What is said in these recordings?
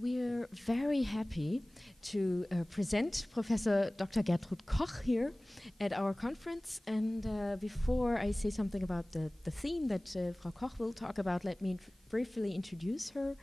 We're very happy to uh, present Professor Dr. Gertrud Koch here at our conference. And uh, before I say something about the, the theme that uh, Frau Koch will talk about, let me briefly introduce her.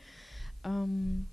Um,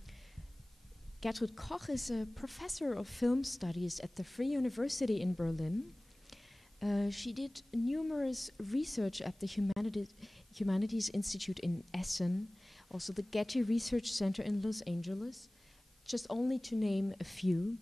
Gertrud Koch is a professor of film studies at the Free University in Berlin. Uh, she did numerous research at the Humanities, Humanities Institute in Essen also the Getty Research Center in Los Angeles, just only to name a few.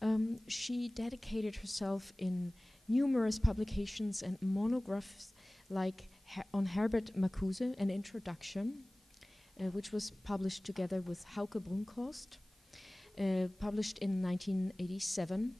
Um, she dedicated herself in numerous publications and monographs like Her on Herbert Marcuse, an introduction, uh, which was published together with Hauke Brunkhorst, uh, published in 1987.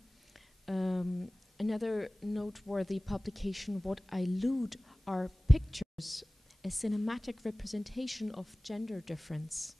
Um, another noteworthy publication, What I Loot, are pictures a cinematic representation of gender difference,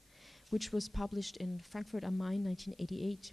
which was published in Frankfurt am Main 1988.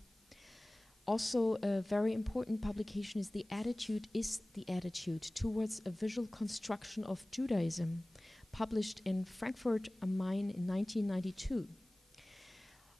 Also, a very important publication is The Attitude is the Attitude Towards a Visual Construction of Judaism, published in Frankfurt am Main in 1992.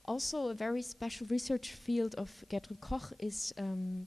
Also, a very special research field of Gertrud Koch is um,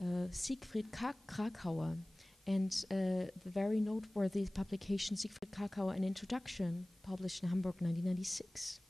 uh, Siegfried Kracauer, and uh, the very noteworthy publication Siegfried Kracauer, An Introduction, published in Hamburg 1996.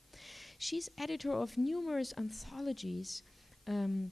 She's editor of numerous anthologies, um,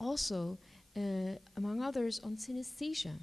also, uh, among others, on synesthesia.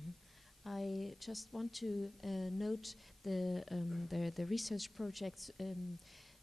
I just want to uh, note the, um, the, the, research project um,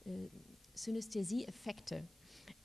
uh, Synesthesie Effekte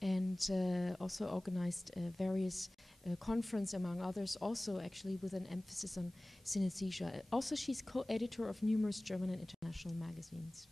and uh, also organized uh, various uh, conference, among others, also actually with an emphasis on synesthesia. Also, she's co-editor of numerous German and international magazines.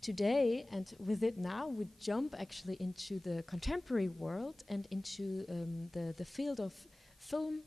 Today, and with it now, we jump actually into the contemporary world and into um, the, the field of film.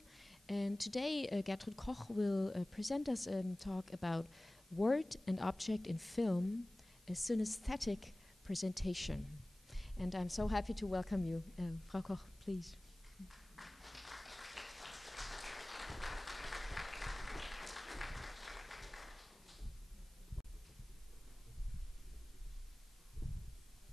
And today, uh, Gertrud Koch will uh, present us a um, talk about word and object in film, a synesthetic presentation. And I'm so happy to welcome you. Uh, Frau Koch, please.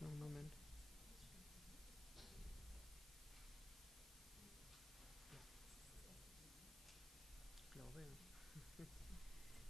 Noch einen Moment.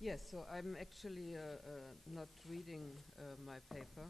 Yes, so I'm actually uh, uh, not reading uh, my paper.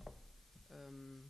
Um,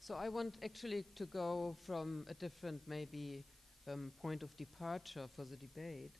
so I want actually to go from a different maybe um, point of departure for the debate.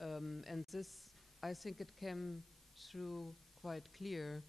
Um, and this, I think it came through quite clear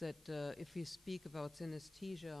that uh, if we speak about synesthesia,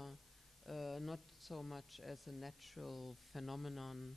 uh, not so much as a natural phenomenon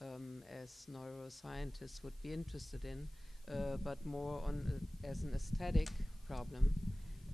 um, as neuroscientists would be interested in, uh, but more on as an aesthetic problem,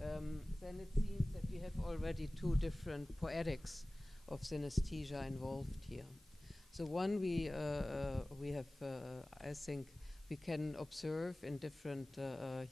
um, then it seems that we have already two different poetics of synesthesia involved here. So one we uh, uh, we have, uh, I think, we can observe in different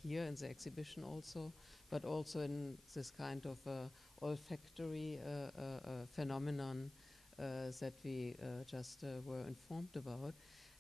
here in the exhibition also but also in this kind of uh, olfactory uh, uh, phenomenon that we just were informed about.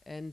And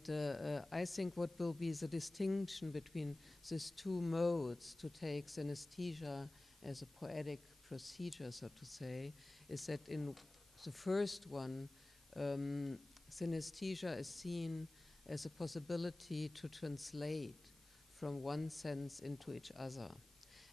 I think what will be the distinction between these two modes to take synesthesia as a poetic procedure, so to say, is that in the first one, um, synesthesia is seen as a possibility to translate from one sense into each other.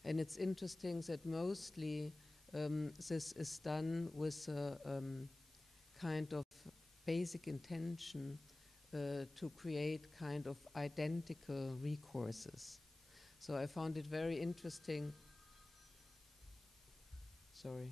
And it's interesting that mostly um, this is done with a um, kind of basic intention uh, to create kind of identical recourses. So I found it very interesting. Sorry.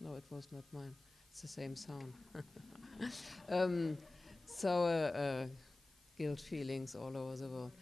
No, it was not mine. It's the same sound. um, so uh, uh, guilt feelings all over the world.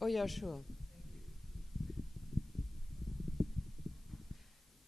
Oh, yeah, sure.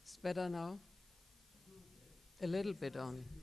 It's better now? A little bit only.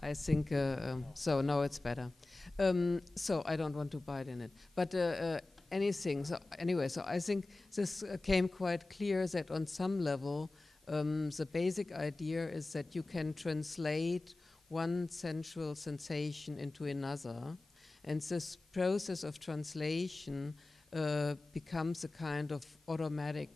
I think, uh, um, so now it's better. Um, so I don't want to bite in it. But uh, uh, anything, so anyway, so I think this came quite clear that on some level, um, the basic idea is that you can translate one sensual sensation into another And this process of translation uh, becomes a kind of automatic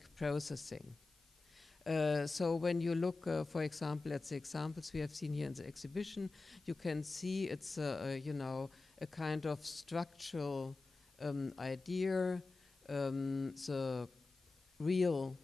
processing. Uh, so when you look, uh, for example, at the examples we have seen here in the exhibition, you can see it's, a, you know, a kind of structural um, idea. Um, the real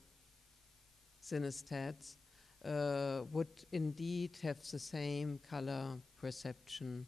synesthetes uh, would indeed have the same color perception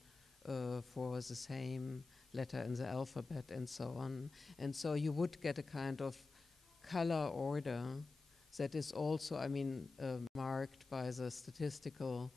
uh, for the same letter in the alphabet and so on. And so you would get a kind of color order that is also, I mean, uh, marked by the statistical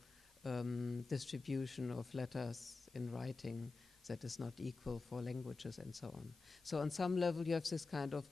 um, distribution of letters in writing that is not equal for languages and so on. So on some level you have this kind of,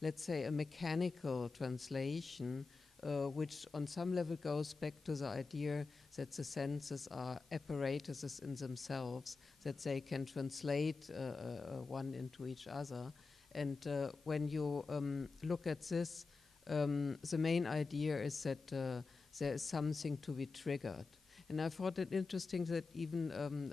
let's say, a mechanical translation uh, which on some level goes back to the idea that the senses are apparatuses in themselves, that they can translate uh, uh, one into each other. And uh, when you um, look at this, um, the main idea is that uh, there is something to be triggered. And I thought it interesting that even um,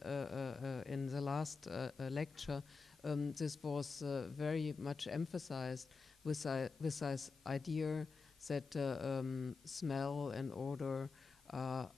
uh, in the last lecture, um, this was very much emphasized with, with this idea that uh, um, smell and odor are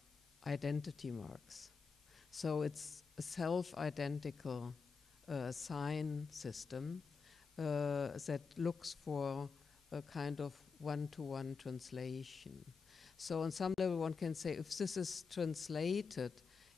identity marks. So it's a self-identical uh, sign system uh, that looks for a kind of one-to-one -one translation. So on some level one can say if this is translated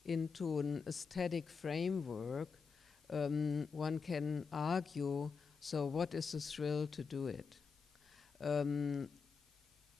into an aesthetic framework, um, one can argue, so what is the thrill to do it? Um,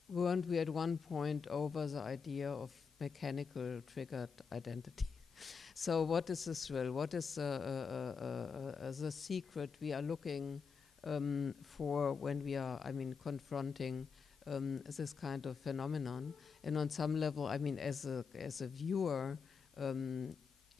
weren't we at one point over the idea of mechanical triggered identity? so what is the thrill? What is uh, uh, uh, the secret we are looking um, for when we are, I mean, confronting um, this kind of phenomenon? And on some level, I mean, as a, as a viewer, um,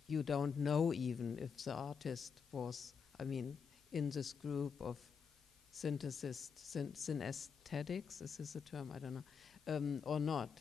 you don't know even if the artist was, I mean, in this group of synthesis, syn synesthetics, is this a term? I don't know, um, or not.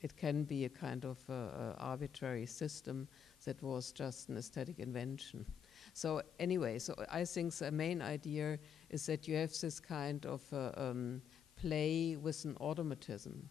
It can be a kind of uh, uh, arbitrary system that was just an aesthetic invention. So anyway, so I think the main idea is that you have this kind of uh, um, play with an automatism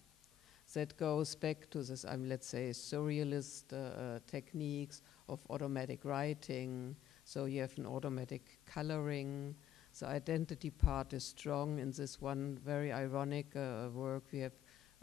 that goes back to this, um, let's say, surrealist uh, uh, techniques of automatic writing. So you have an automatic coloring, the identity part is strong in this one very ironic uh, work we have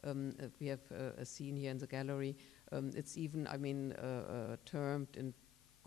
um, uh, we have uh, a scene here in the gallery. Um, it's even, I mean, termed in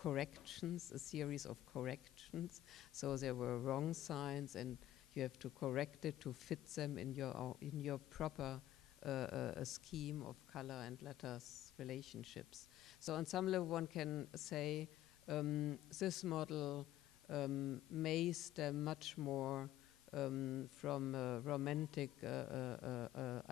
corrections, a series of corrections. So there were wrong signs, and you have to correct it to fit them in your in your proper uh, scheme of color and letters relationships. So on some level, one can say um, this model um, may stem much more um, from a romantic uh, uh, uh,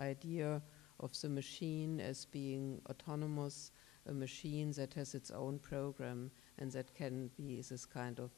idea of the machine as being autonomous, a machine that has its own program and that can be this kind of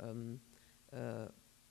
um,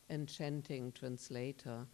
enchanting translator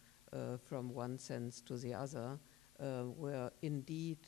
from one sense to the other, where indeed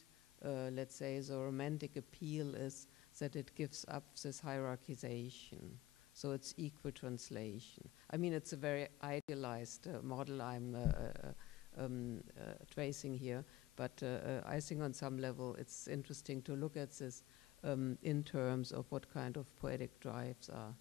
uh, let's say, the romantic appeal is that it gives up this hierarchization. So it's equal translation. I mean, it's a very idealized uh, model I'm uh, uh, um, uh, tracing here, but uh, I think on some level it's interesting to look at this um, in terms of what kind of poetic drives are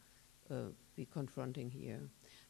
we confronting here.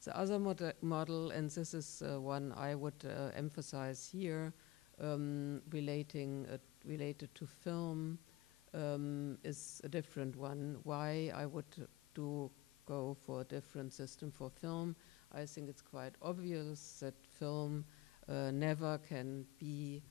The other mod model, and this is one I would emphasize here, um, relating related to film, um, is a different one. Why I would do go for a different system for film. I think it's quite obvious that film uh, never can be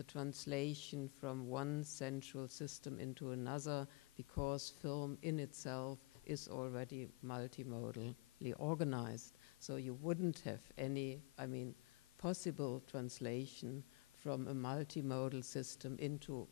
the translation from one central system into another because film in itself is already multimodally organized. So you wouldn't have any, I mean, possible translation from a multimodal system into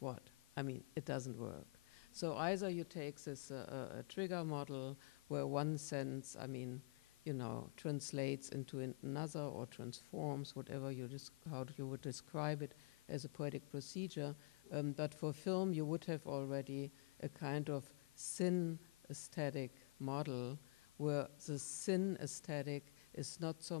what? I mean, it doesn't work. So either you take this uh, uh, trigger model where one sense, I mean, you know, translates into another or transforms, whatever you how you would describe it as a poetic procedure. Um, but for film, you would have already a kind of syn aesthetic model where the syn aesthetic is not so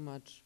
much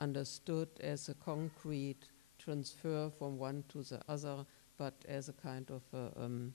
understood as a concrete transfer from one to the other, but as a kind of a, um,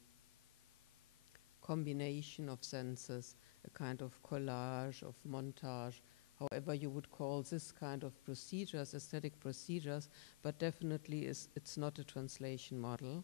combination of senses, a kind of collage, of montage, however you would call this kind of procedures, aesthetic procedures, but definitely is, it's not a translation model.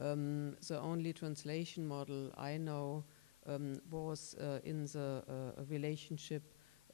Um, the only translation model I know um, was uh, in the uh, relationship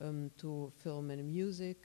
um, to film and music,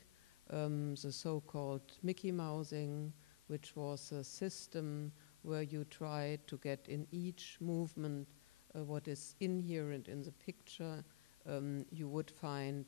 um, the so-called Mickey Mousing, which was a system where you try to get in each movement uh, what is inherent in the picture. Um, you would find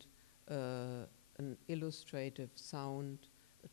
uh, an illustrative sound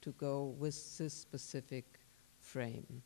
to go with this specific frame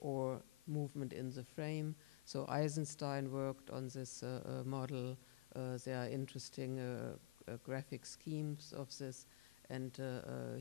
or movement in the frame. So Eisenstein worked on this uh, uh, model. Uh, there are interesting uh, graphic schemes of this, and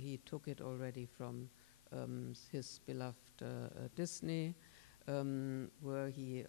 he took it already from um, his beloved Disney, um, where he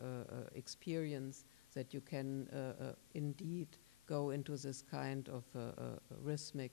experienced that you can indeed go into this kind of rhythmic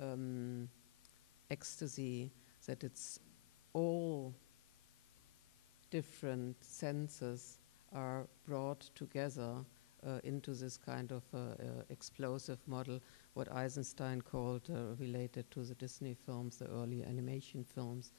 um, ecstasy, that it's all different senses are brought together uh, into this kind of uh, uh, explosive model, what Eisenstein called, uh, related to the Disney films, the early animation films,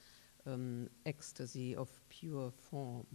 um, ecstasy of pure form.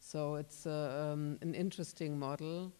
So it's uh, um, an interesting model,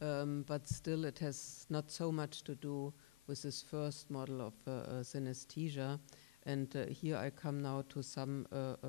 um, but still it has not so much to do with this first model of uh, synesthesia. And here I come now to some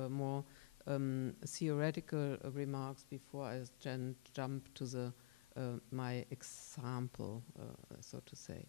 more um, theoretical remarks before I jump to the uh, my example, uh, so to say.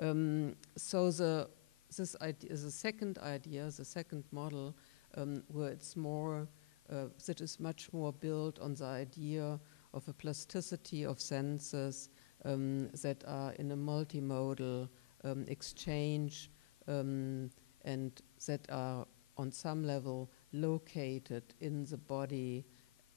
Um, so the this idea, the second idea, the second model, um, where it's more uh, that is much more built on the idea of a plasticity of senses um, that are in a multimodal um, exchange um, and that are on some level located in the body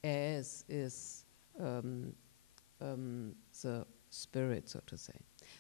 as is um, um, the spirit, so to say.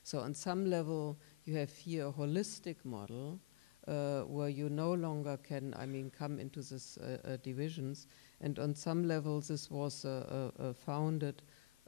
So, on some level, you have here a holistic model uh, where you no longer can, I mean, come into this uh, uh, divisions. And on some level, this was uh, uh, uh, founded.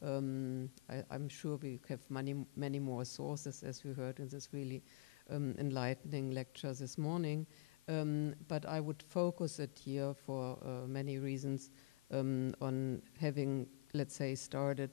Um, I, am sure we have many, many more sources, as we heard in this really um, enlightening lecture this morning. Um, but I would focus it here for many reasons um, on having, let's say, started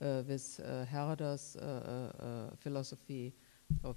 with Herder's philosophy of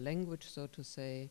language, so to say,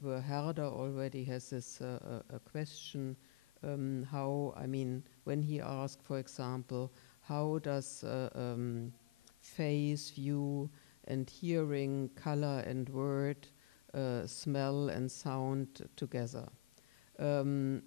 where Herder already has this a question um, how, I mean, when he asked, for example, how does um, face, view, and hearing, color, and word uh, smell and sound together. Um,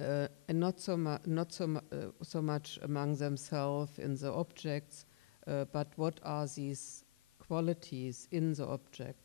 uh, and not so, mu- not so, mu- uh, so much among themselves in the objects, uh, but what are these qualities in the objects?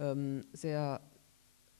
Um, they are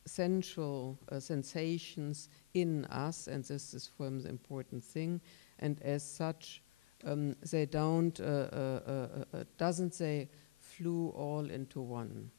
sensual uh, sensations in us, and this is for him the important thing. And as such, um, they don't, uh, doesn't they flew all into one?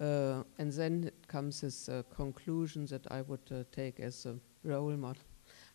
Uh, and then comes this uh, conclusion that I would uh, take as a role model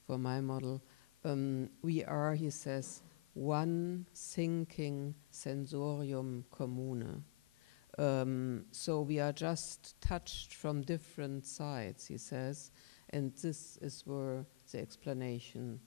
for my model. Um, we are, he says, one thinking sensorium commune. Um, so we are just touched from different sides, he says, and this is where the explanation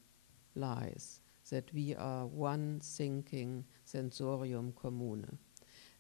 lies that we are one thinking sensorium commune.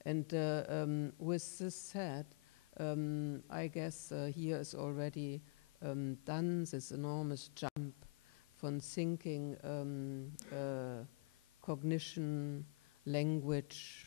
And uh, um, with this said, um, I guess uh, here is already um, done this enormous jump from thinking, um, uh, cognition, language,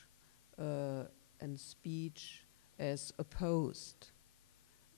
uh, and speech as opposed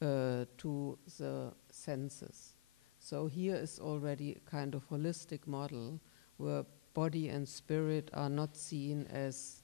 uh, to the senses. So here is already a kind of holistic model where body and spirit are not seen as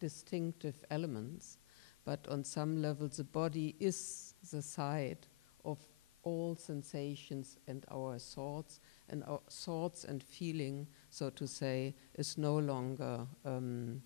distinctive elements, but on some level, the body is the site of all sensations and our thoughts, and our thoughts and feeling so to say, is no longer um,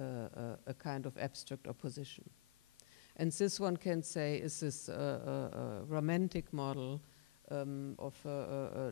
a kind of abstract opposition. And this one can say is this uh, uh, romantic model um, of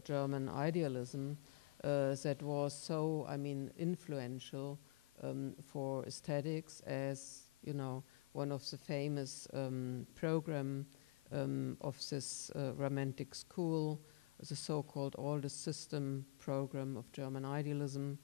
German idealism that was so, I mean, influential um, for aesthetics as, you know, one of the famous um, program um, of this uh, romantic school, the so-called oldest system program of German idealism,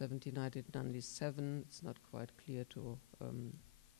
1797. It's not quite clear to um,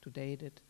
to date it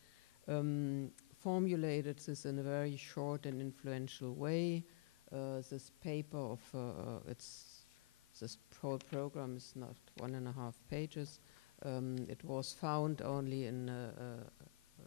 um, formulated this in a very short and influential way. Uh, this paper of uh, uh, it's this whole program is not one and a half pages. Um, it was found only in uh, uh,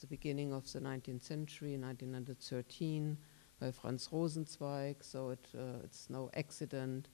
the beginning of the 19th century, 1913, by Franz Rosenzweig. So it, uh, it's no accident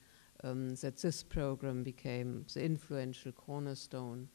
um, that this program became the influential cornerstone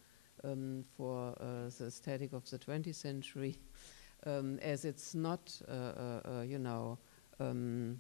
um, for uh, the aesthetic of the 20th century, um, as it's not, uh, uh, uh, you know, um,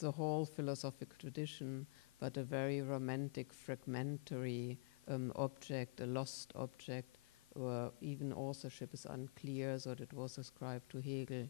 the whole philosophical tradition, but a very romantic, fragmentary um, object, a lost object, or even authorship is unclear, so it was ascribed to Hegel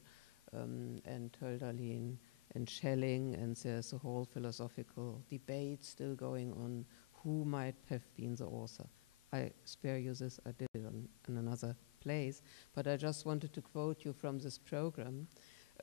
um, and Hölderlin and Schelling, and there's a whole philosophical debate still going on who might have been the author. I spare you this, I did it on, in another place, but I just wanted to quote you from this program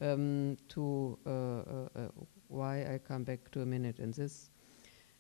um, to uh, uh, uh, why I come back to a minute in this.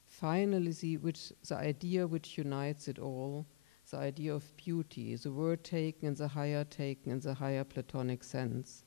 Finally, the, which, the idea which unites it all, the idea of beauty, the word taken in the higher taken in the higher Platonic sense.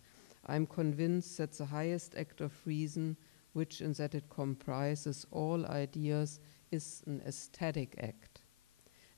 I'm convinced that the highest act of reason, which in that it comprises all ideas, is an aesthetic act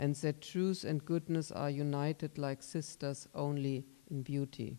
and that truth and goodness are united like sisters only in beauty.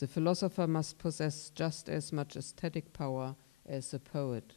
The philosopher must possess just as much aesthetic power as the poet.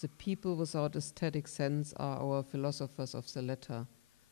The people without aesthetic sense are our philosophers of the letter.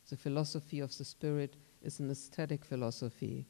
The philosophy of the spirit is an aesthetic philosophy.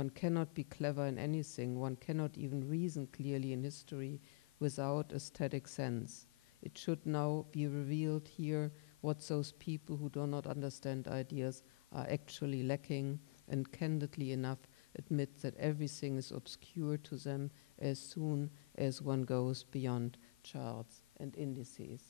One cannot be clever in anything, one cannot even reason clearly in history without aesthetic sense. It should now be revealed here what those people who do not understand ideas are actually lacking and candidly enough admit that everything is obscure to them as soon as one goes beyond charts and indices.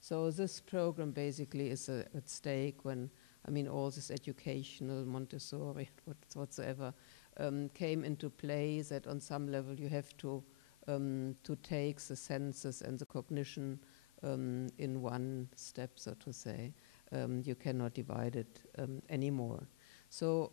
So this program basically is at stake when, I mean, all this educational Montessori whatsoever um, came into play that on some level you have to um, to take the senses and the cognition um, in one step, so to say. Um, you cannot divide it um, anymore. So,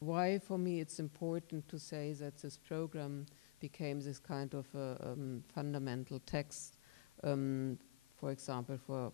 why for me it's important to say that this program became this kind of a, um, fundamental text, for example, for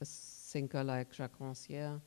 a thinker like Jacques Rancière,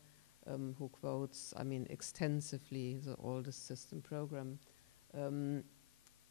um, who quotes, I mean, extensively the oldest system program.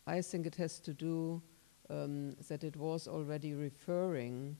I think it has to do um, that it was already referring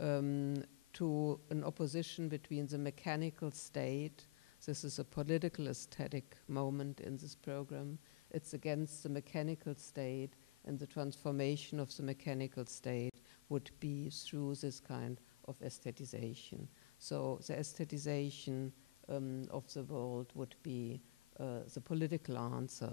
um, to an opposition between the mechanical state. This is a political aesthetic moment in this program. It's against the mechanical state, and the transformation of the mechanical state would be through this kind of aestheticization. So the aestheticization um, of the world would be uh, the political answer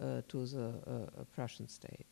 uh, to the uh, Prussian state.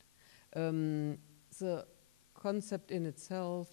Um, the concept in itself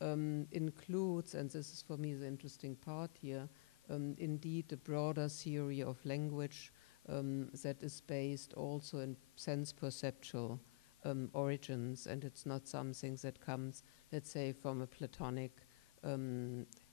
um, includes, and this is for me the interesting part here, um, indeed a broader theory of language um, that is based also in sense perceptual um, origins, and it's not something that comes, let's say, from a Platonic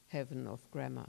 heaven of grammar.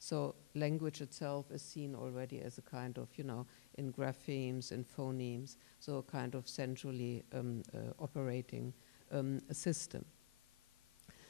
So language itself is seen already as a kind of, you know, in graphemes and phonemes, so a kind of centrally um, uh, operating um, system.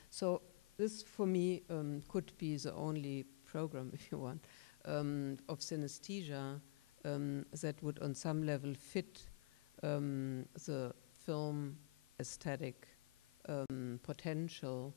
So this, for me, um, could be the only program, if you want, um, of synesthesia um, that would, on some level, fit um, the film aesthetic potential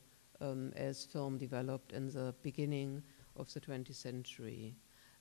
as film developed in the beginning of the 20th century.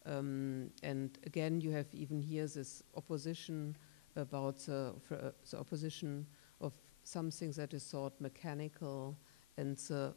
Um, and again, you have even here this opposition about the, uh, the, opposition of something that is thought mechanical and the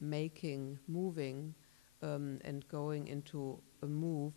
making, moving, um, and going into a move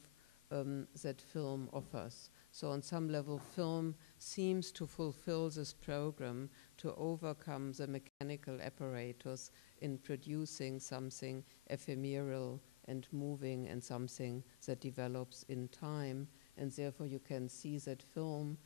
um, that film offers. So on some level, film seems to fulfill this program to overcome the mechanical apparatus in producing something ephemeral and moving and something that develops in time. And therefore, you can see that film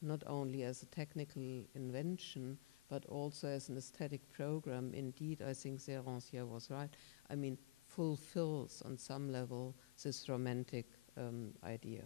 not only as a technical invention, but also as an aesthetic program. Indeed, I think Zerens was right. I mean, fulfills on some level this romantic um, idea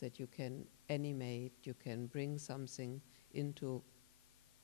that you can animate, you can bring something into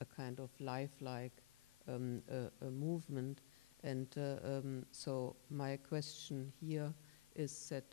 a kind of lifelike um, a, a movement. And uh, um, so my question here is that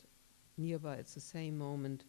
nearby at the same moment,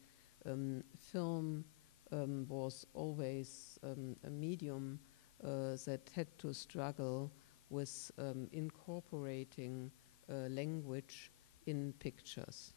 um, film um, was always um, a medium uh, that had to struggle with um, incorporating uh, language in pictures.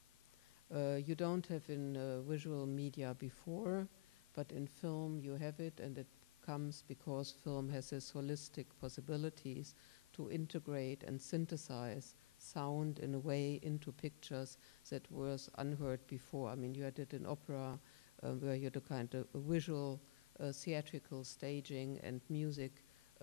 Uh, you don't have in uh, visual media before, but in film you have it, and it comes because film has its holistic possibilities to integrate and synthesize sound in a way into pictures that was unheard before. I mean, you had it in opera, uh, where you had a kind of a visual, uh, theatrical staging and music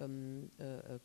um, uh, uh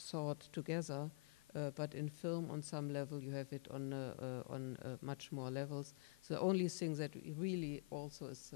thought together. Uh, but in film, on some level, you have it on uh, on much more levels. So the only thing that really also is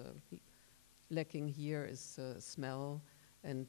lacking here is smell and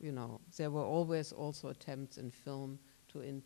you know, there were always also attempts in film to, in,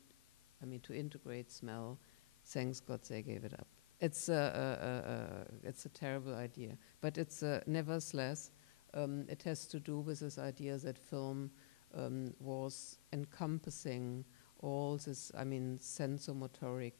I mean, to integrate smell. Thanks God they gave it up. It's a, it's a terrible idea, but it's nevertheless, um, it has to do with this idea that film um, was encompassing all this, I mean, sensomotoric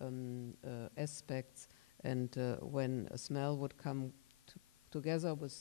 um, uh, aspects, and uh, when a smell would come together with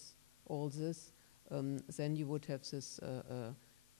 all this, um, then you would have this, uh, uh,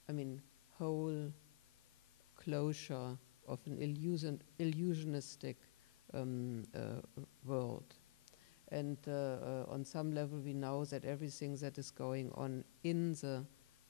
I mean, whole closure of an illusion, illusionistic um, uh, world. And uh, on some level, we know that everything that is going on in the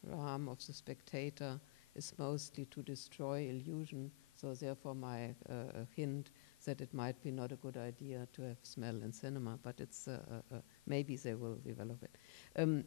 realm of the spectator is mostly to destroy illusion. So, therefore, my uh, hint that it might be not a good idea to have smell in cinema, but it's maybe they will develop it. Um,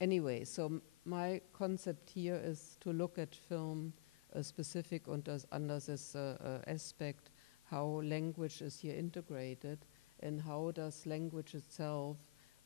anyway, so my concept here is to look at film uh, specific under, this uh, uh, aspect, how language is here integrated, and how does language itself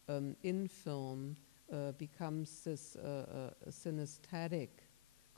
um, in film uh, becomes this uh, uh, synesthetic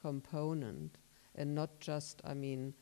component, and not just, I mean,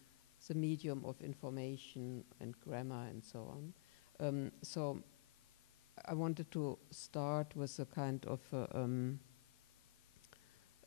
the medium of information and grammar and so on. Um, so I wanted to start with a kind of uh, um,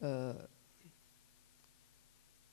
uh,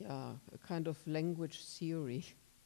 yeah, a kind of language theory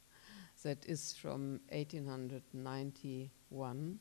that is from 1891.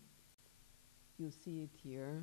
You see it here.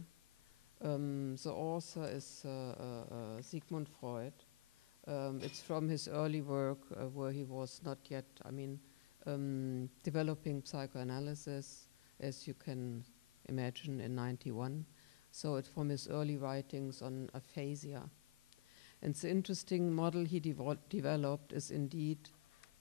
Um, the author is uh, uh, uh, Sigmund Freud. Um, it's from his early work uh, where he was not yet, I mean, um, developing psychoanalysis, as you can imagine, in 91. So it's from his early writings on aphasia. And the interesting model he developed is indeed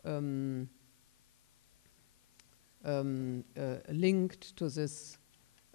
um, um, uh, linked to this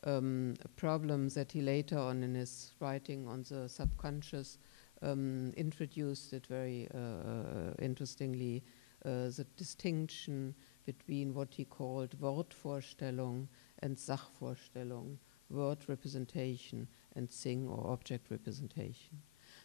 um, problem that he later on in his writing on the subconscious um, introduced it very uh, uh, interestingly, uh, the distinction between what he called Wortvorstellung and Sachvorstellung, word representation and thing or object representation.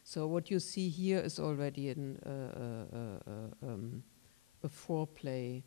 So what you see here is already um, a foreplay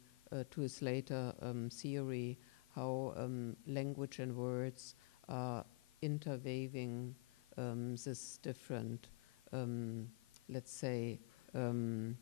to his later um, theory, how um, language and words are interweaving um, this different, um, let's say, um,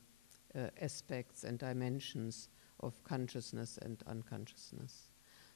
aspects and dimensions of consciousness and unconsciousness.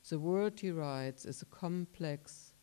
The word he writes is a complex,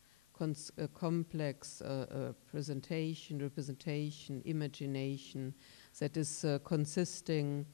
a complex uh, uh, presentation, representation, imagination that is uh, consisting,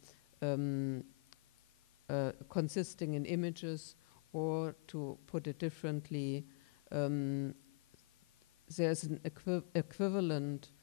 um, uh, consisting in images, or to put it differently, um, there's an equi equivalent uh,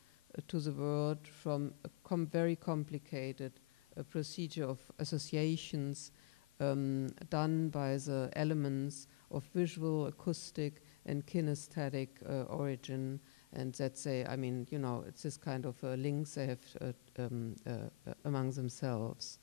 to the word from a com very complicated a procedure of associations um, done by the elements of visual, acoustic, and kinesthetic uh, origin, and that they, I mean, you know, it's this kind of uh, links they have uh, um, uh, uh, among themselves.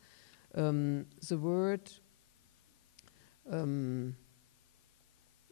Um, the word, um,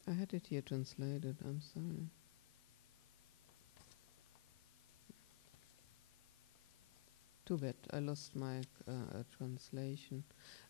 I had it here translated, I'm sorry. Too bad, I lost my uh, translation.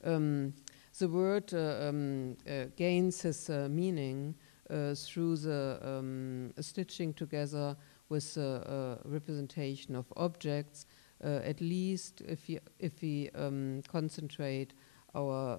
Um, the word uh, um, uh, gains its uh, meaning uh, through the um, stitching together with the representation of objects, at least if, you, if we um, concentrate our,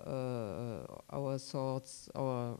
our thoughts, our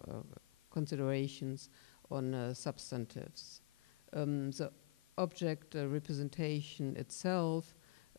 considerations on substantives. Um, the object representation itself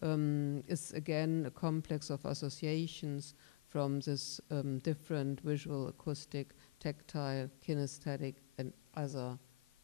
um, is again a complex of associations from this um, different visual, acoustic, tactile, kinesthetic, and other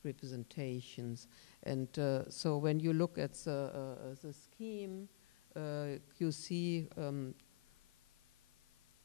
representations. And uh, so when you look at the, uh, the scheme, uh, you see um,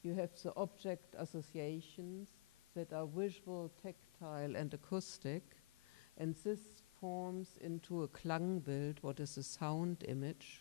you have the object associations that are visual, tactile, and acoustic, and this forms into a Klangbild, what is a sound image.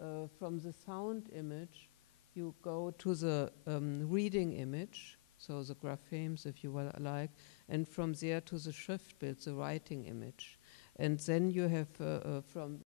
Uh, from the sound image, you go to the um, reading image, so the graphemes, if you will like, and from there to the Schriftbild, the writing image. And then you have uh, uh, from,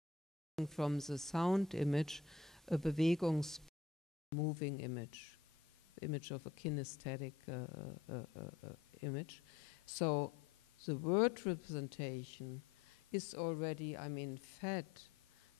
from the sound image a Bewegungs moving image, image of a kinesthetic uh, uh, image. So the word representation is already, I mean, fed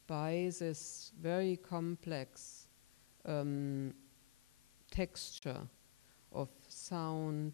by this very complex um, texture of sound,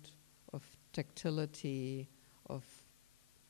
of tactility, of,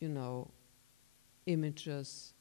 you know, images,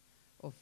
of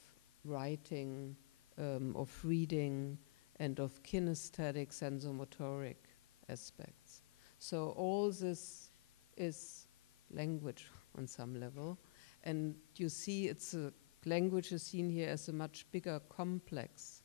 writing, um, of reading, and of kinesthetic sensomotoric aspects. So all this is language on some level, and you see it's a language is seen here as a much bigger complex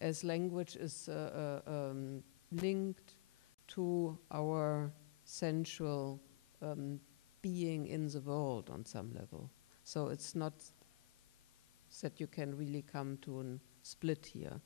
as language is uh, uh, um, linked to our sensual um, being in the world on some level. So it's not that you can really come to a split here.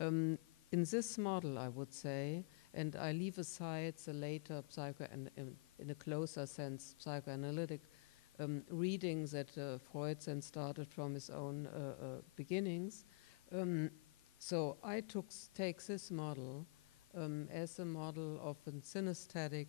Um, in this model, I would say, and I leave aside the later psycho and in a closer sense psychoanalytic um, reading that uh, Freud then started from his own uh, uh, beginnings. Um, so I took take this model um, as a model of a synesthetic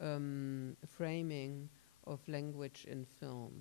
um, framing of language in film.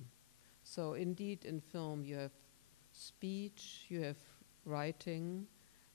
So indeed, in film you have speech, you have writing,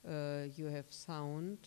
uh, you have sound,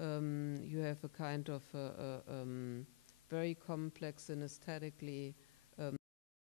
um, you have a kind of uh, uh, um, very complex um,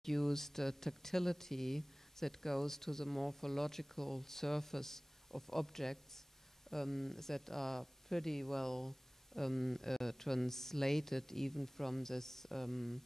used uh, tactility that goes to the morphological surface of objects um, that are pretty well um, uh, translated even from this um,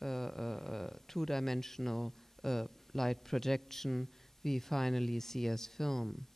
uh, uh, two-dimensional uh, light projection we finally see as film.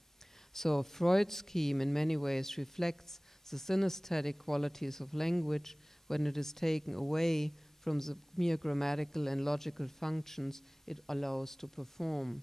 So Freud's scheme in many ways reflects the synesthetic qualities of language when it is taken away from the mere grammatical and logical functions it allows to perform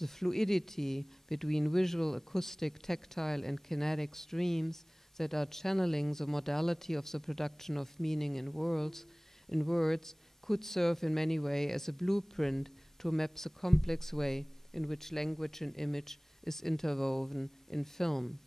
the fluidity between visual, acoustic, tactile, and kinetic streams that are channeling the modality of the production of meaning in words, in words could serve in many ways as a blueprint to map the complex way in which language and image is interwoven in film.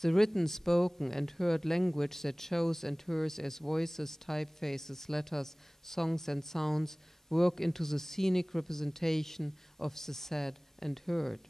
The written, spoken, and heard language that shows and hears as voices, typefaces, letters, songs, and sounds work into the scenic representation of the said and heard.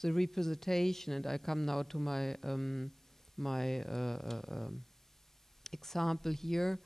The representation, and I come now to my um, my uh, uh, um, example here.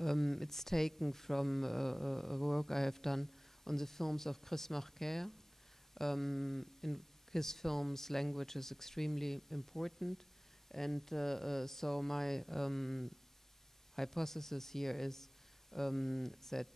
Um, it's taken from uh, a work I have done on the films of Chris Marker. Um, in his films, language is extremely important, and uh, uh, so my um, hypothesis here is um, that,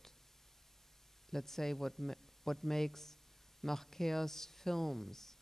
let's say, what ma what makes Marker's films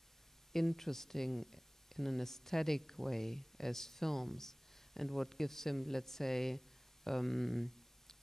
interesting in an aesthetic way as films, and what gives him, let's say, um,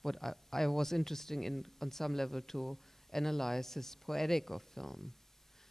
what I, I, was interested in on some level to analyze his poetic of film.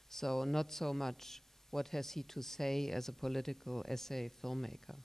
So not so much what has he to say as a political essay filmmaker.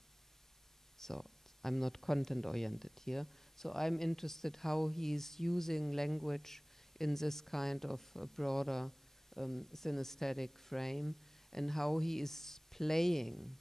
So I'm not content oriented here. So I'm interested how he's using language in this kind of broader um, synesthetic frame and how he is playing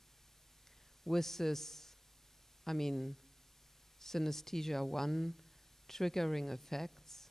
with this, I mean, synesthesia one triggering effects,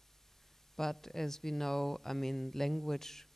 but as we know, I mean, language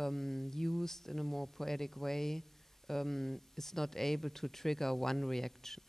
um, used in a more poetic way um, is not able to trigger one reaction.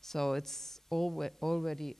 So it's alwa already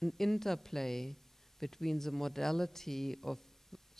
an interplay between the modality of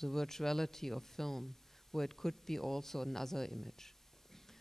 the virtuality of film, where it could be also another image.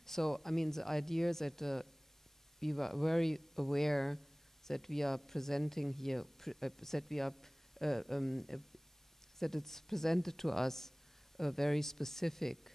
So, I mean, the idea that uh, we were very aware that we are presenting here, uh, that we are, uh, um, that it's presented to us a very specific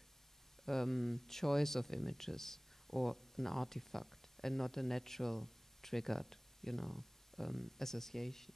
um, choice of images or an artifact and not a natural triggered, you know, um, association.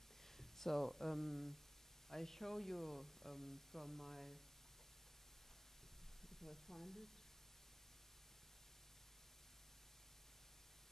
So um, I show you um, from my, if I find it.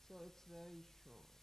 So it's very short.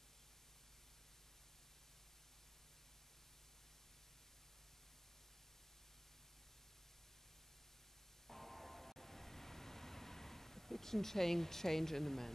Fiction change, change in a man.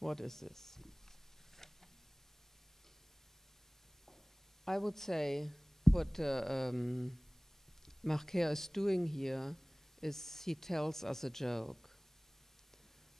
What is this? I would say what uh, um, Marker is doing here is he tells us a joke.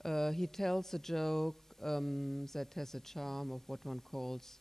Uh, he tells a joke um, that has a charm of what one calls,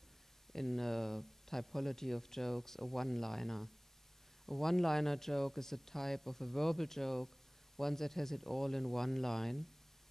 in a typology of jokes, a one-liner. A one-liner joke is a type of a verbal joke, one that has it all in one line,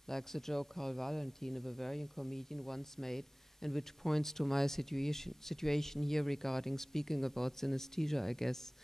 like the joke Karl Valentin, a Bavarian comedian, once made, and which points to my situation, situation here regarding speaking about synesthesia, I guess.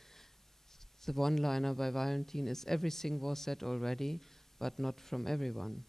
The one-liner by Valentin is everything was said already, but not from everyone.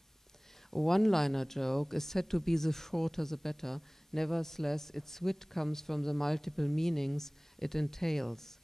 A one-liner joke is said to be the shorter the better, nevertheless its wit comes from the multiple meanings it entails.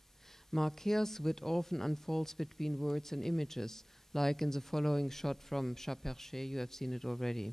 Marker's wit often unfolds between words and images, like in the following shot from Chat Perché, you have seen it already.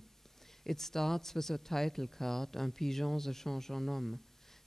It starts with a title card, Un pigeon se change en homme.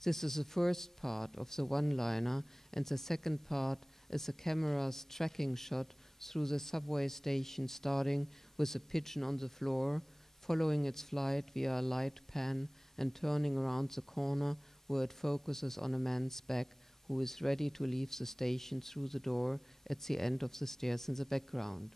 This is the first part of the one-liner, and the second part is a camera's tracking shot through the subway station, starting with a pigeon on the floor, following its flight via a light pan, and turning around the corner where it focuses on a man's back who is ready to leave the station through the door at the end of the stairs in the background.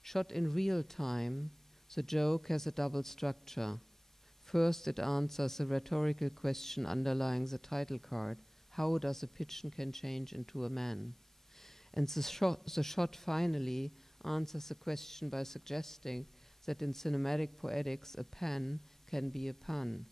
Shot in real time, the joke has a double structure. First, it answers the rhetorical question underlying the title card how does a pigeon can change into a man? And the shot, the shot finally answers the question by suggesting that in cinematic poetics, a pan can be a pun.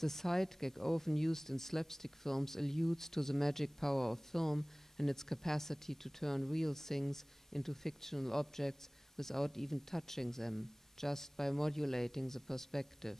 The sidekick, often used in slapstick films, alludes to the magic power of film and its capacity to turn real things into fictional objects without even touching them, just by modulating the perspective.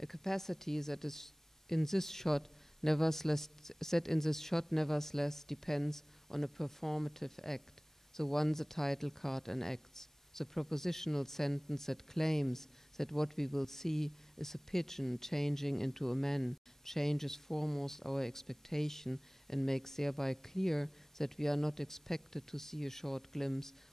A capacity that is in this shot nevertheless that in this shot nevertheless depends on a performative act, the one the title card enacts, the propositional sentence that claims that what we will see is a pigeon changing into a man, changes foremost our expectation and makes thereby clear that we are not expected to see a short glimpse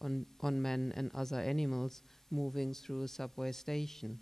on, on men and other animals moving through a subway station.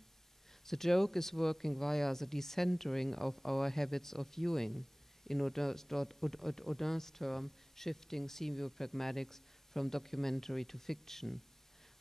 The joke is working via the decentering of our habits of viewing, in Odin's, term, shifting semiopragmatics from documentary to fiction.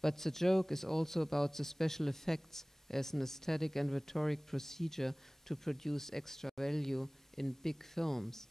But the joke is also about the special effects as an aesthetic and rhetoric procedure to produce extra value in big films.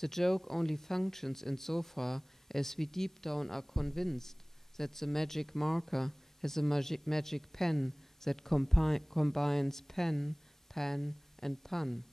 The joke only functions insofar as we deep down are convinced that the magic marker has a magic, magic pen that compi- combines pen, pan, and pun.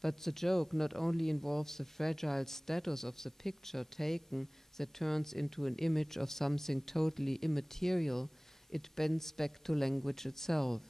But the joke not only involves the fragile status of the picture taken that turns into an image of something totally immaterial, it bends back to language itself.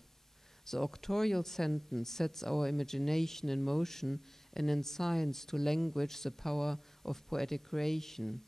The auctorial sentence sets our imagination in motion and assigns to language the power of poetic creation.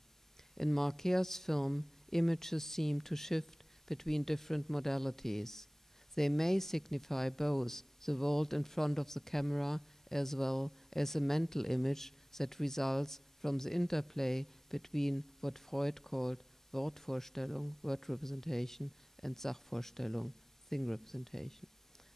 In Marker's film, images seem to shift between different modalities. They may signify both the world in front of the camera as well as a mental image that results from the interplay between what Freud called Wortvorstellung, word representation, and Sachvorstellung, thing representation.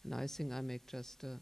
And I think I make just a,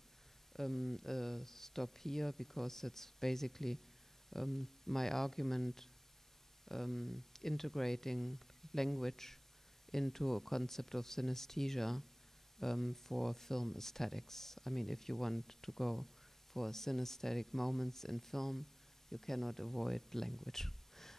um, a stop here because that's basically um, my argument um, integrating language into a concept of synesthesia um, for film aesthetics. I mean, if you want to go for synesthetic moments in film, you cannot avoid language.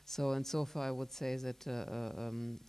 So, and so far, I would say that uh, uh, um,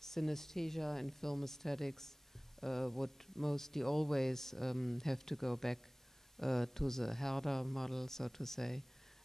synesthesia in film aesthetics uh, would mostly always um, have to go back uh, to the Herder model, so to say,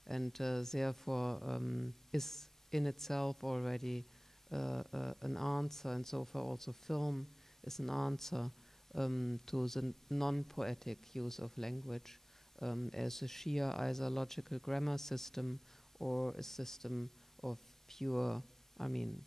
and uh, therefore um, is in itself already uh, an answer, and so far also film is an answer um, to the non-poetic use of language um, as a sheer either logical grammar system or a system of pure, I mean,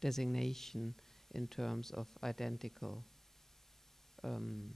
designation in terms of identical, um,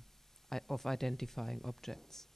of identifying objects.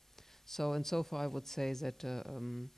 So, and so far, I would say that uh, um,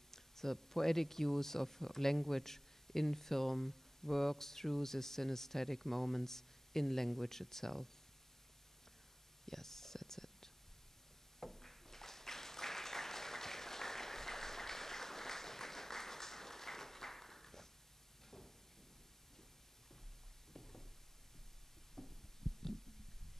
the poetic use of language in film works through the synesthetic moments in language itself. Yes, that's it.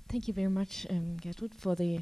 Thank you very much, um, Gertrud, for the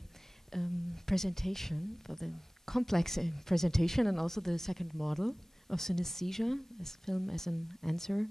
um, presentation, for the complex uh, presentation, and also the second model of synesthesia as film as an answer.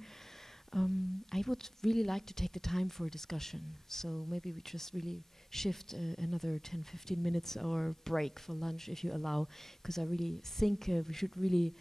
Um, I would really like to take the time for a discussion. So maybe we just really shift uh, another 10, 15 minutes or break for lunch if you allow, because I really think uh, we should really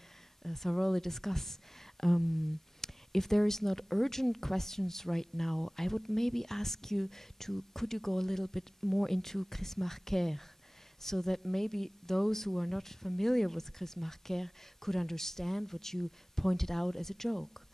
uh, thoroughly discuss. Um, if there is not urgent questions right now, I would maybe ask you to could you go a little bit more into Chris Marker, so that maybe those who are not familiar with Chris Marker could understand what you pointed out as a joke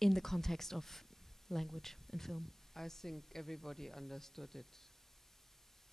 in the context of language and film. I think everybody understood it,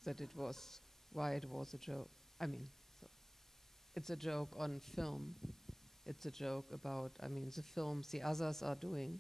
that it was why it was a joke. I mean, so it's a joke on film it's a joke about, I mean, the films the others are doing.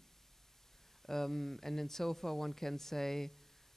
Um, and in so far, one can say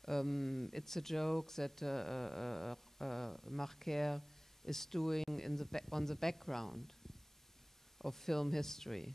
um, it's a joke that uh, uh, uh, uh Marker is doing in the on the background of film history.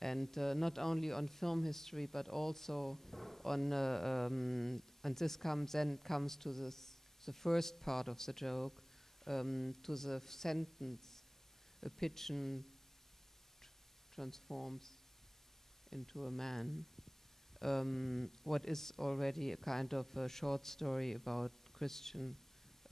And uh, not only on film history, but also on, uh, um, and this comes then comes to this, the first part of the joke, um, to the sentence, a pigeon transforms into a man. Um, what is already a kind of a short story about Christian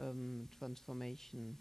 um, transformation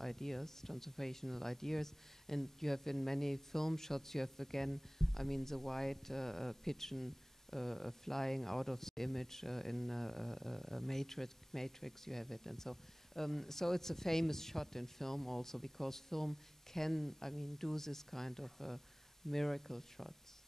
ideas, transformational ideas, and you have in many film shots, you have again, I mean, the white uh, uh pigeon uh, uh, flying out of the image in a matrix. Matrix, you have it, and so. Um, so it's a famous shot in film also because film can, I mean, do this kind of uh, miracle shots.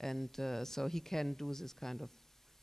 And uh, so he can do this kind of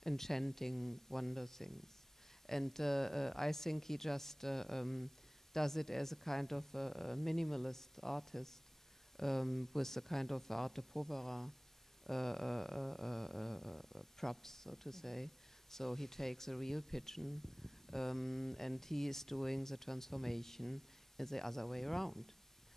enchanting wonder things. And uh, uh I think he just uh, um, does it as a kind of a, a minimalist artist um, with a kind of arte povera uh, props, so to say. So he takes a real pigeon um, and he is doing the transformation in the other way around.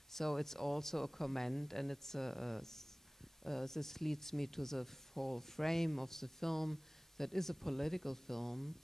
So it's also a comment, and it's a, a uh, this leads me to the whole frame of the film that is a political film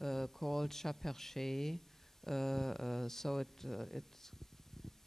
uh, called Chat Perché. Uh, uh, so it, uh, it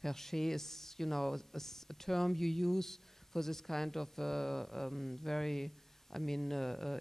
Perché is, you know, a, a, term you use for this kind of um, very, I mean,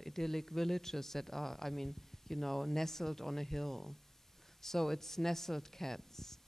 idyllic villages that are, I mean, you know, nestled on a hill. So it's nestled cats.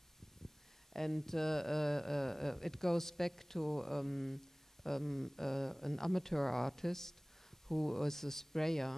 And uh, uh, uh, it goes back to um, um, an amateur artist who was a sprayer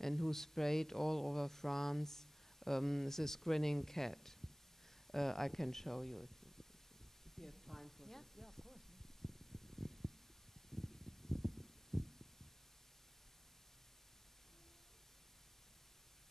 and who sprayed all over France um, this grinning cat. I can show you if you, if you have time for yeah. this. Yeah, of course.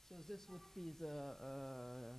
So this would be the uh,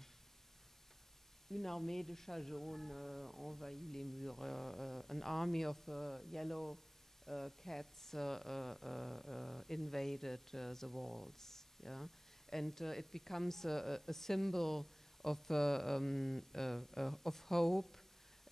une armée de chats jaunes uh, envahit les murs, uh, an army of yellow cats invaded the walls. Yeah, and it becomes a, a, symbol of um, of hope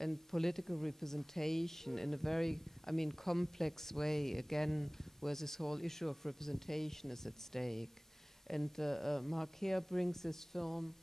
and political representation in a very, I mean, complex way, again, where this whole issue of representation is at stake. And uh, uh, Marker brings this film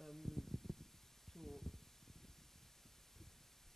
um, to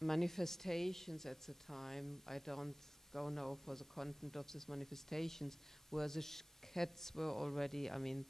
manifestations at the time. I don't go now for the content of these manifestations, where the cats were already, I mean,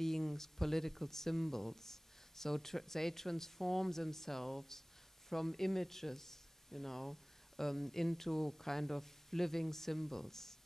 being political symbols. So tr they transform themselves from images, you know, um, into kind of living symbols.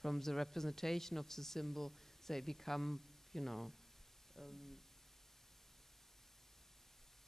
From the representation of the symbol they become, you know. Um,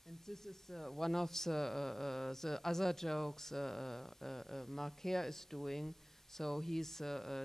and this is uh, one of the, uh, uh, the other jokes uh, uh, uh, Marker is doing. So he's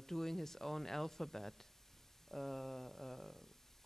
doing his own alphabet.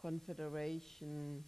Confederation,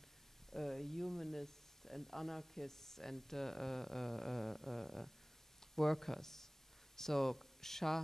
humanists and anarchists and workers. So Sha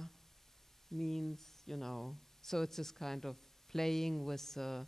means, you know, so it's this kind of playing with uh,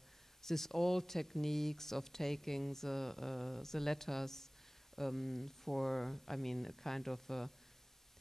this old techniques of taking the, uh, the letters um, for, I mean, a kind of a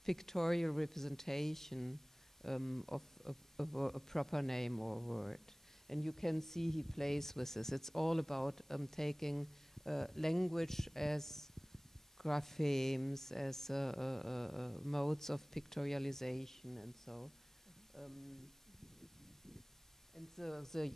pictorial representation um, of, of a, a, proper name or word. And you can see he plays with this. It's all about um, taking uh, language as graphemes, as uh, uh, uh, modes of pictorialization and so. Um, and the, the,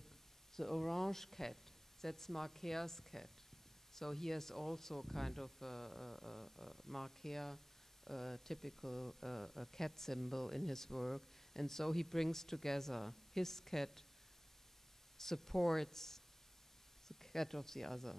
the orange cat, that's Marker's cat. So he has also kind of a, a, a uh, typical uh, cat symbol in his work. And so he brings together his cat supports the cat of the other.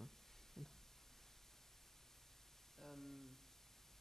Um,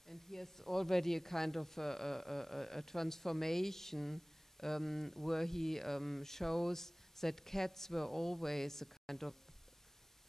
and he has already a kind of a, a, a transformation um, where he um, shows that cats were always a kind of,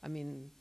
I mean,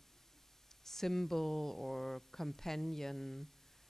symbol or companion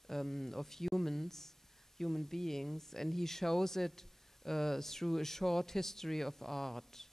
um, of humans, human beings, and he shows it uh, through a short history of art.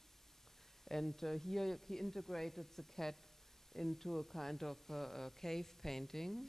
And uh, here he integrated the cat into a kind of uh, a cave painting.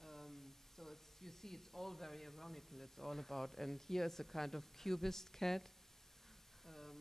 Um, so you see, it's all very ironical. It's all about, and here is a kind of cubist cat. Um,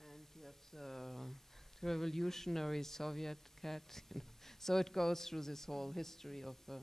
and you have the revolutionary Soviet cat. So it goes through this whole history of uh,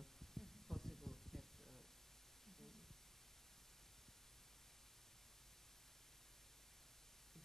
possible cat. Uh,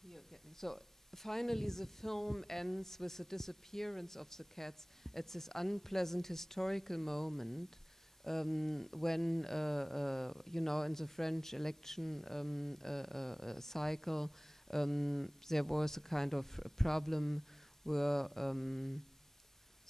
here, so finally the film ends with the disappearance of the cats at this unpleasant historical moment um, when, uh, uh, you know, in the French election um, uh, uh cycle, um, there was a kind of a problem where um,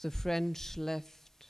the French left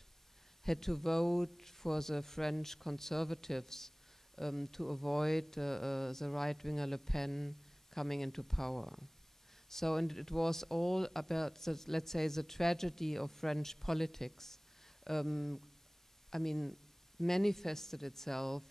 had to vote for the French conservatives um, to avoid uh, uh, the right-winger Le Pen coming into power. So, and it was all about, the, let's say, the tragedy of French politics. Um, I mean, manifested itself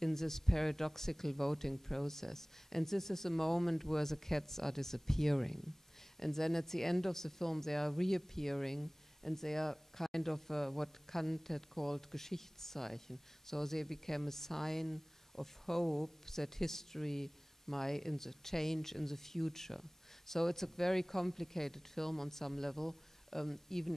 in this paradoxical voting process. And this is a moment where the cats are disappearing. And then at the end of the film, they are reappearing and they are kind of uh, what Kant had called Geschichtszeichen. So they became a sign of hope that history might in the change in the future. So it's a very complicated film on some level, um, even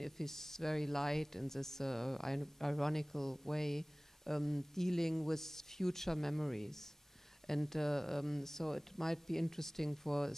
if it's very light in this uh, ironical way, um, dealing with future memories. And uh, um, so it might be interesting for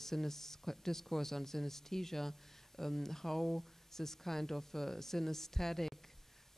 discourse on synesthesia um, how this kind of uh, synesthetic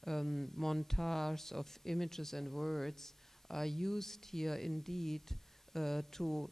um, montage of images and words are used here indeed uh, to,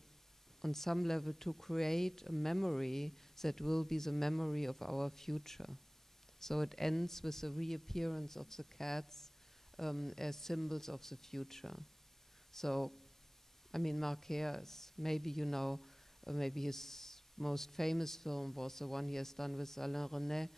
on some level, to create a memory that will be the memory of our future. So it ends with the reappearance of the cats um, as symbols of the future. So I mean, Marker, maybe you know, uh, maybe his most famous film was the one he has done with Alain Resnais,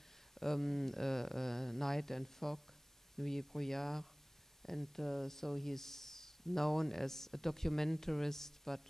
um, uh, uh, Night and Fog, et Brouillard. And uh, so he's known as a documentarist, but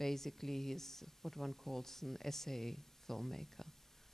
basically he's what one calls an essay filmmaker.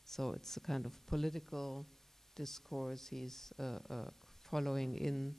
So it's a kind of political discourse he's uh, uh, following in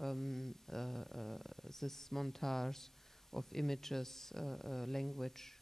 um, this montage of images, uh, uh, language,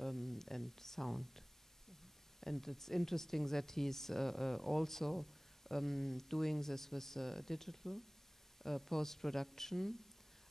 um, and sound. And it's interesting that he's uh, also um, doing this with digital post production.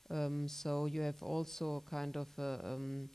Um, so you have also kind of, a, um,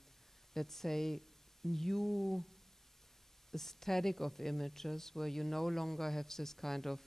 let's say, new aesthetic of images where you no longer have this kind of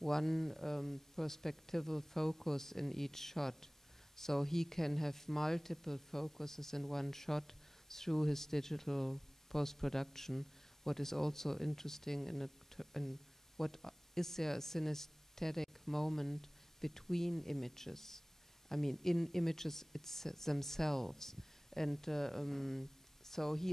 one um, perspectival focus in each shot, so he can have multiple focuses in one shot through his digital post-production. What is also interesting in, in what uh, is there a synesthetic moment between images? I mean, in images it's themselves. And uh, um, so he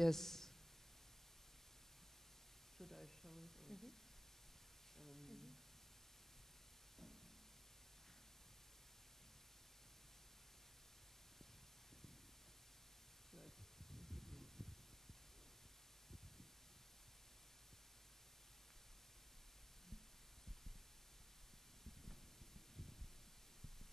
has.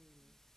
嗯。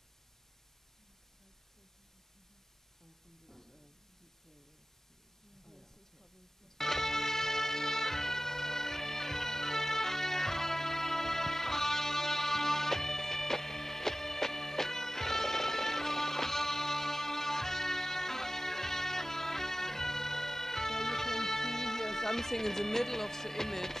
Something in the middle of the image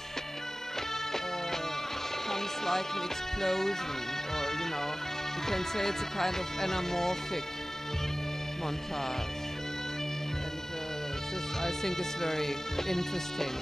uh, comes like an explosion, or you know, you can say it's a kind of anamorphic montage. And uh, this, I think, is very interesting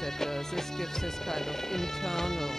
that uh, this gives this kind of internal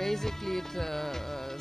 basically, it, uh, uh,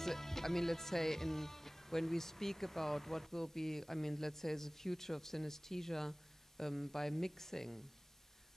the, I mean, let's say in when we speak about what will be, I mean, let's say the future of synesthesia um, by mixing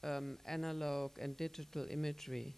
um, analog and digital imagery,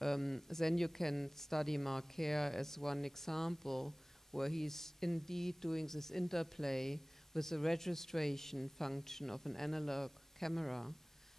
um, then you can study Marker as one example where he's indeed doing this interplay with the registration function of an analog camera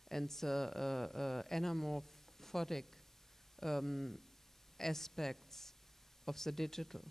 and the uh, uh, anamorphic um, aspects of the digital.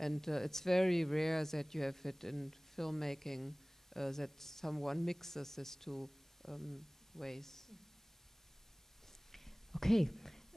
And uh, it's very rare that you have it in filmmaking uh, that someone mixes these two um, ways. Okay.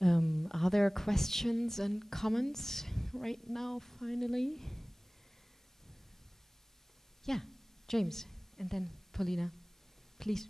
Um, are there questions and comments right now, finally? Yeah, James, and then Paulina, please.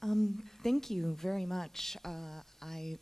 Um, thank you very much. Uh, I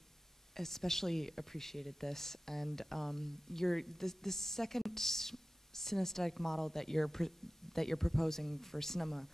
especially appreciated this, and um, your the, the second synesthetic model that you're that you're proposing for cinema.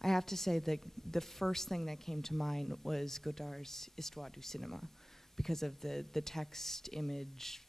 I have to say that the first thing that came to mind was Godard's Histoire du Cinéma, because of the the text, image,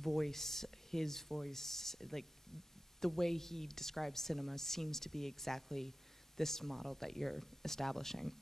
voice, his voice, like the way he describes cinema seems to be exactly this model that you're establishing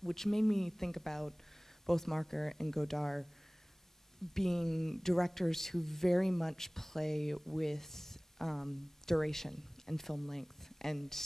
which made me think about both Marker and Godard being directors who very much play with um, duration and film length and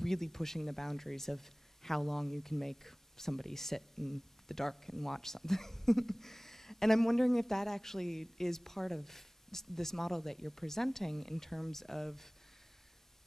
really pushing the boundaries of how long you can make somebody sit in the dark and watch something. and I'm wondering if that actually is part of this model that you're presenting in terms of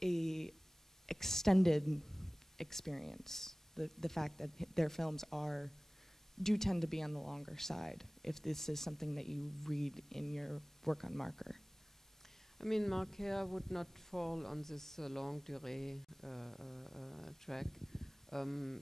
a extended experience the, the fact that their films are do tend to be on the longer side if this is something that you read in your work on Marker I mean, Marker would not fall on this uh, long durée uh, uh, track. Um,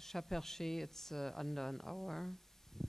Chat Perché, it's uh, under an hour.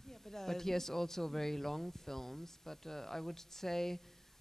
Yeah, but, but, he has also very long films. But uh, I would say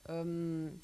um,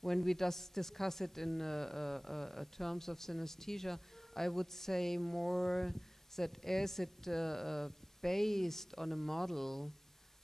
when we dis discuss it in uh, terms of synesthesia, I would say more that as it uh, uh, based on a model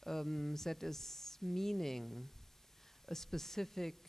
um, that is meaning a specific,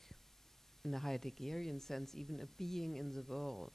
in a Heideggerian sense, even a being in the world.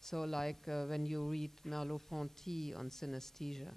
So like uh, when you read Merleau-Ponty on synesthesia,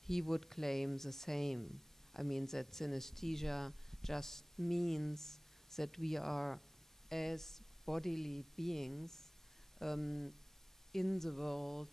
he would claim the same. I mean that synesthesia just means that we are as bodily beings um, in the world,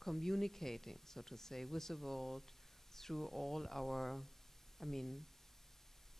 communicating, so to say, with the world through all our, I mean,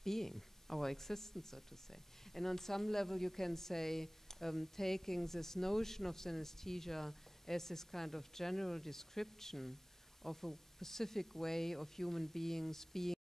being, our existence, so to say. And on some level, you can say, um, taking this notion of synesthesia as this kind of general description of a specific way of human beings being.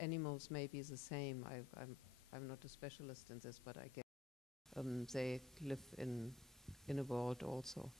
Animals may be the same. I, I'm, I'm not a specialist in this, but I guess um, they live in in a world also.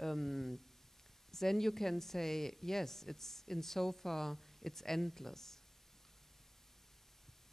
Um, then you can say, yes, it's in so far it's endless.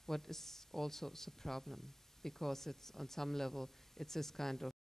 What is also the problem? Because it's on some level, it's this kind of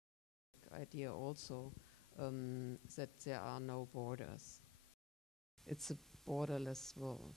idea also um, that there are no borders. It's a borderless world.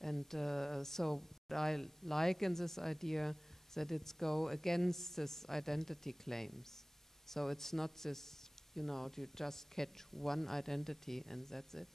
And uh, so I like in this idea that it's go against this identity claims so it's not this, you know, you just catch one identity and that's it.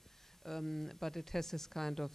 Um, but it has this kind of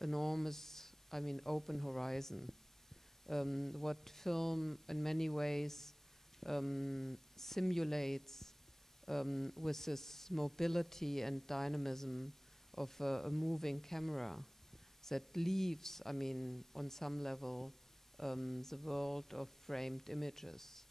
enormous, I mean, open horizon. Um, what film, in many ways, um, simulates um, with this mobility and dynamism of a moving camera that leaves, I mean, on some level, um, the world of framed images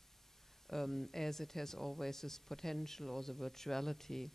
um, as it has always this potential or the virtuality,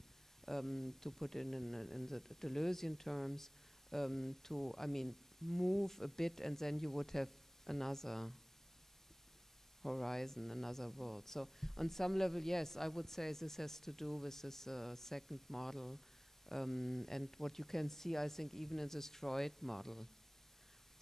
um, to put in, in, in the Deleuzian terms, um, to, I mean, move a bit and then you would have another horizon, another world. So on some level, yes, I would say this has to do with this uh, second model. Um, and what you can see, I think, even in this Freud model,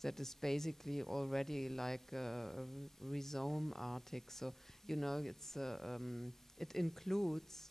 that is basically already like a, a rhizomatic. So you know, it's uh, um, it includes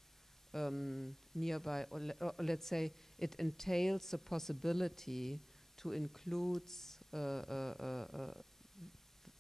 um, nearby, or, le or, let's say, it entails the possibility to include uh, uh, uh,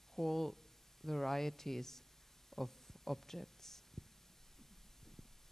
whole varieties of objects.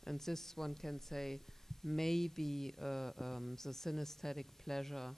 And this one can say maybe uh, um, the synesthetic pleasure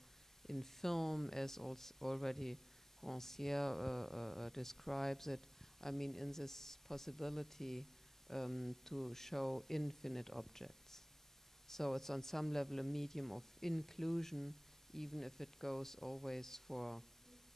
in film, as already Rancière uh, describes it, I mean, in this possibility um, to show infinite objects. So it's on some level a medium of inclusion, even if it goes always for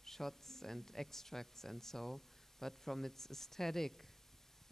shots and extracts and so. But from its aesthetic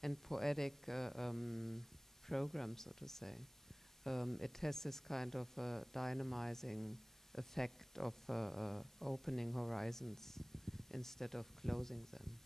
and poetic uh, um, program, so to say. Um, it has this kind of uh, dynamizing effect of uh, uh, opening horizons instead of closing them.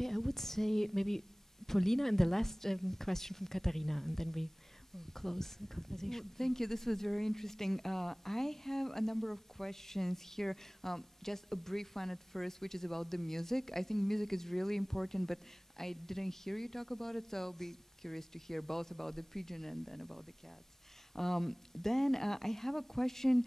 Okay, I would say maybe Paulina and the last um, question from Katarina, and then we will close the conversation. Well, thank you. This was very interesting. Uh, I have a number of questions here. Um, just a brief one at first, which is about the music. I think music is really important, but I didn't hear you talk about it, so I'll be curious to hear both about the pigeon and then about the cats. Um, then uh, I have a question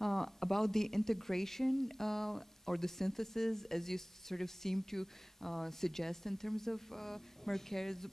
uh, about the integration uh, or the synthesis, as you sort of seem to uh, suggest in terms of uh,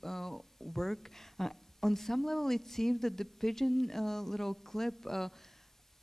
uh, work. Uh, on some level, it seems that the pigeon uh, little clip, uh,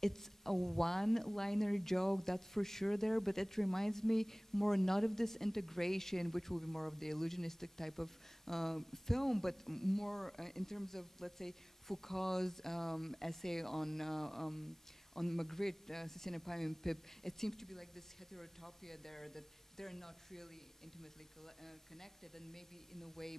it's a one-liner joke, that's for sure there, but it reminds me more not of this integration, which will be more of the illusionistic type of um, film, but more uh, in terms of, let's say, Foucault's um, essay on uh, um, on Magritte, uh, and Pip, it seems to be like this heterotopia there that they're not really intimately uh, connected, and maybe in a way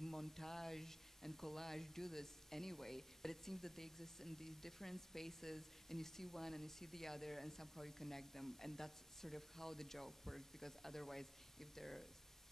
montage and collage do this anyway, but it seems that they exist in these different spaces, and you see one and you see the other, and somehow you connect them, and that's sort of how the joke works, because otherwise, if they're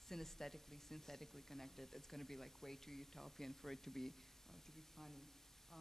synesthetically, synthetically connected, it's going to be like way too utopian for it to be uh, to be funny. Uh,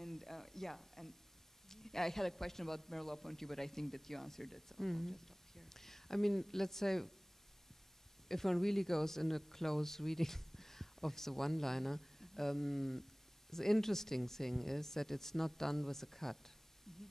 and uh, yeah, and I had a question about Merleau-Ponty, but I think that you answered it, so I'll Mhm. just stop here. I mean, let's say if one really goes in a close reading of the one-liner, um, the interesting thing is that it's not done with a cut. Mhm.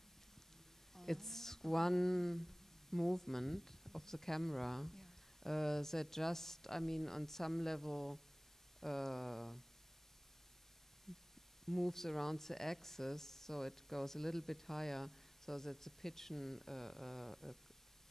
It's one movement of the camera Yeah. uh, that just, I mean, on some level uh, moves around the axis, so it goes a little bit higher, so that the pigeon uh, uh, uh,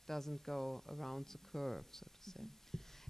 doesn't go around the curve, so to say.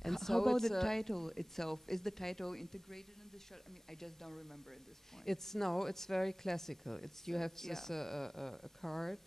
And H- so how about the title itself? Is the title integrated in the shot? I mean, I just don't remember at this point. It's no, it's very classical. It's you So, have this yeah. uh, uh, uh, a card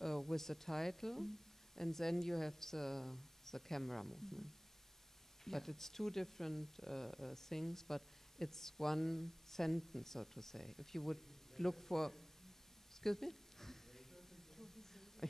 uh, with the title, Mhm. and then you have the the camera movement. But Yeah. it's two different things, but it's one sentence, so to say. If you would look for, excuse me?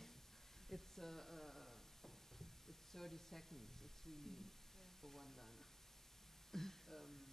it's uh, uh, it's 30 seconds. It's really for one liner. um,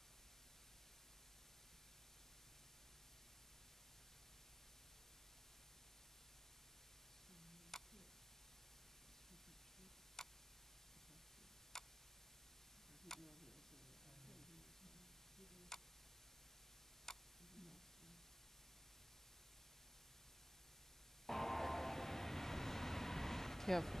Careful.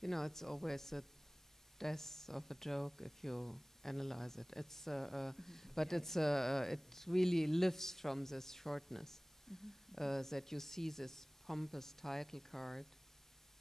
You know, it's always the death of a joke if you analyze it. It's, uh, uh, Mhm. but Yeah. it's, uh, uh, it really lives from this shortness. Mhm. Uh, that you see this pompous title card,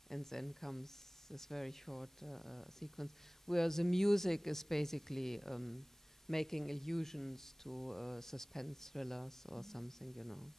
and then comes this very short uh, uh, sequence where the music is basically um, making allusions to uh, suspense thrillers or something, you know.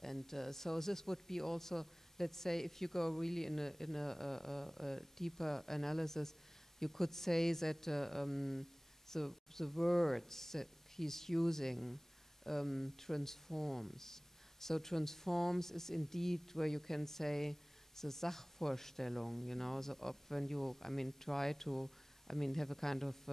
And uh, so this would be also, let's say, if you go really in a in a, a, a, a deeper analysis, you could say that uh, um, the the words that he's using um, transforms. So transforms is indeed where you can say the Sachvorstellung, you know, the op when you, I mean, try to, I mean, have a kind of uh,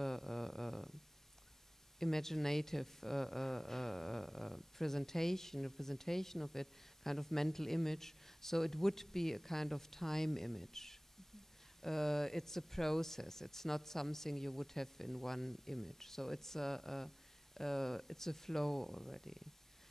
uh, imaginative uh, uh, presentation, representation of it, kind of mental image. So it would be a kind of time image. Uh, it's a process. It's not something you would have in one image. So it's a, a, a it's a flow already.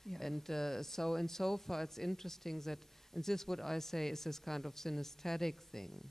Yeah. And uh, so, and so far, it's interesting that, and this what I say is this kind of synesthetic thing,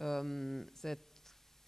um, that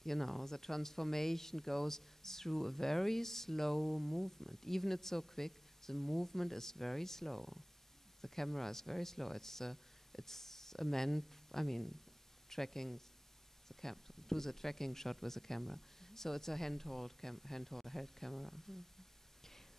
you know the transformation goes through a very slow movement. Even it's so quick, the movement is very slow. The camera is very slow. It's uh, it's a man. I mean, tracking the cam do the tracking shot with the camera. So it's a handheld cam handheld held camera.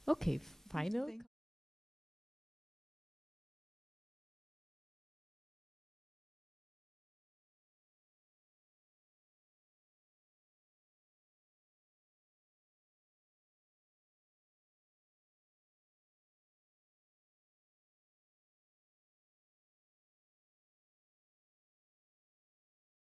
Okay, final Thank